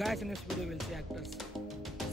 guys, in this video, we'll see actors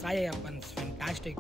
Saniya Iyappan's fantastic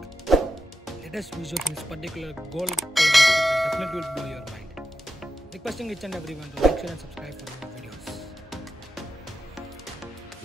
latest visuals in this particular gold color definitely will blow your mind. Requesting each and everyone to like, share, and subscribe for more videos.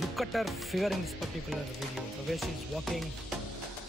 Look at her figure in this particular video, the way she's walking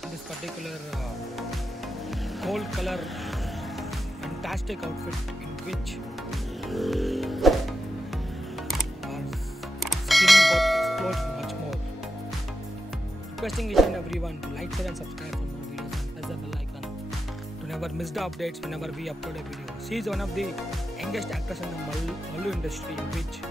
in this particular uh, gold color fantastic outfit in which Requesting each and everyone to like, share, and subscribe for more videos and press the bell icon to never miss the updates whenever we upload a video. She is one of the youngest actors in the Mal- Mallu industry, in which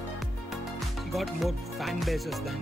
she got more fan bases than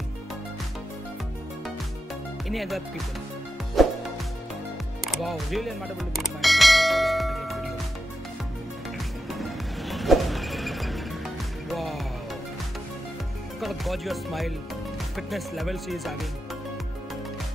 any other people. Wow, really admirable to be my. Wow, at the gorgeous smile, fitness level she is having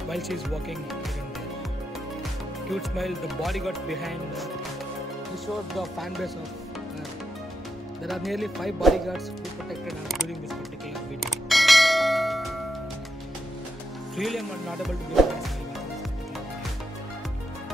while she is walking here and there. Cute smile, the bodyguards behind uh, her. This shows the fan base of her. There are nearly five bodyguards who protected her during this particular video. Really, I'm not able to with this.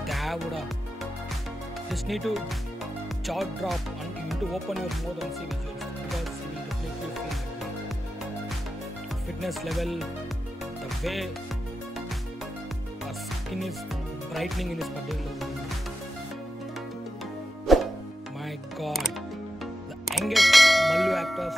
Davuda. Just need to jaw drop and you need to open your mouth and see visuals because you will definitely feel. Fitness level, the way brightening in this particular video. My god, the youngest Mallu actors,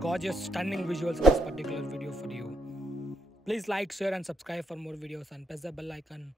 gorgeous, stunning visuals in this particular video for you. Please like, share, and subscribe for more videos and press the bell icon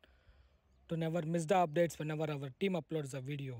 to never miss the updates whenever our team uploads a video.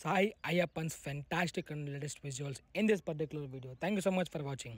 Saniya Iyappan's fantastic and latest visuals in this particular video. Thank you so much for watching.